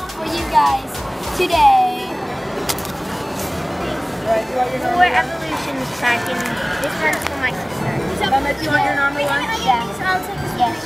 up for you guys today. Alright, you want your Four normal one? evolutions pack and this one's for my sister. Mama, do you want your normal one? Yeah. I'll take this. Yes.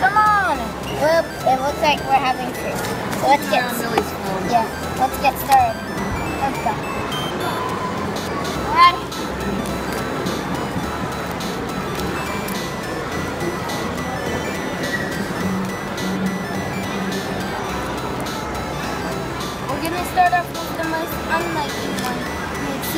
Come on. Well, it looks like we're having fruit. So let's get Yeah, Millie's. Yeah, let's get started. Let's go.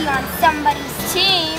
On somebody's team.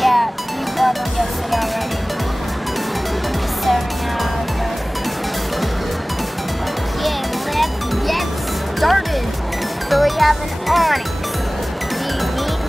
Yeah, you it already. Let's get started. So we have an Onix, the meat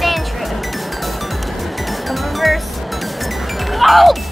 sandshrew, a reverse. Oh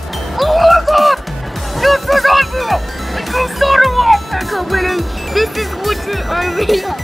This is what's unreal.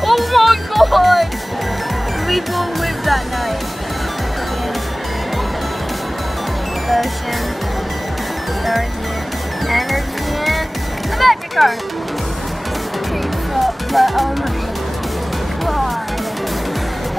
Oh my god! We will live that night. Potion, Stargate, Energy, and a magic card. But oh my god.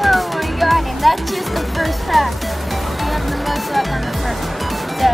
Oh my god, and that's just the first pack. You have the most luck on the first So,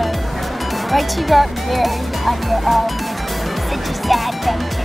right you got buried under all this. Such a sad venture.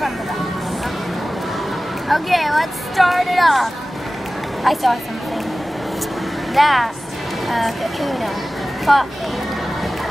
Okay, let's start it off. I saw something. That, uh, Kakuna, Poppy,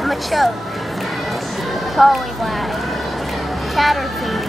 Machoke, Poliwag, Caterpie,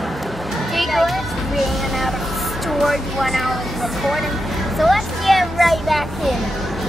Giggles ran out of storage when I was recording. So let's get right back in.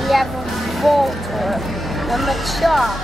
We have a Voltorb, a Machop.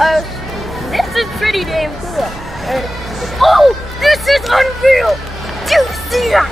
Oh, this is pretty damn cool. Oh, this is unreal! Do you see that?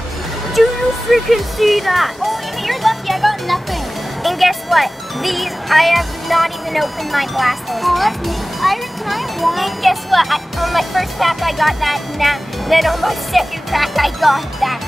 Do you freaking see that? Oh, you're lucky. I got nothing. And guess what? These, I have not even opened my Blastoise. Oh, that's neat. I can I have one? And guess what? I, on my first pack I got that, and that, then on my second pack I got that.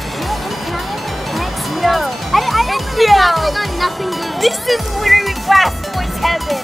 No. I, I opened the box. I got nothing good. This is literally Blastoise heaven.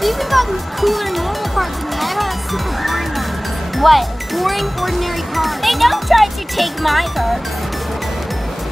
Even got cooler normal cards than me. I got super boring ones. What? Boring, ordinary cards. They don't try to take my cards.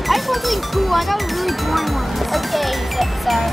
I just want something cool. I got a really boring one. Okay, so- sorry.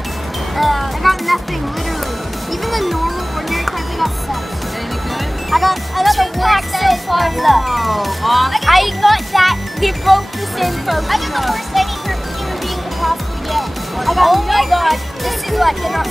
Uh, I got nothing, literally. Even the normal, ordinary cards, I got sucked. Any good? I got, I got Two the worst so far ever. left. Oh, awesome. I got that. They broke the same Pokemon. I got the worst any human being could possibly get. I got Oh my gosh, this is what they're not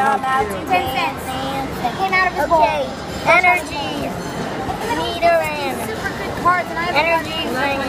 About Ten cents. It came out of his bowl. Energy, Nidoran, Super good cards, and energy, ring,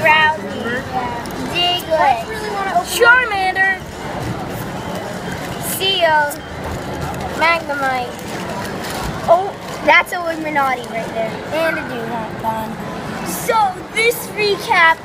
Drowzee, Diglett, really want to open Charmander, Seel, Magnemite. Oh, that's a Illuminati right there. And a Duhon. So this recap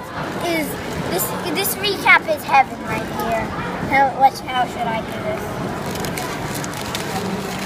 is this this recap is heaven right here. How what how should I do this?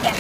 Yeah.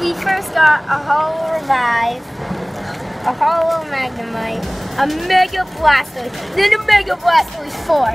We first got a hollow revive, a hollow magnemite, a mega blastoise, then a mega blastoise four.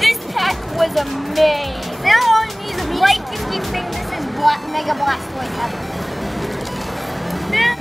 This pack was amazing. Now all you need is a Like if you think this is Bla- Mega Blastoise heaven.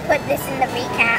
Put this in the recap.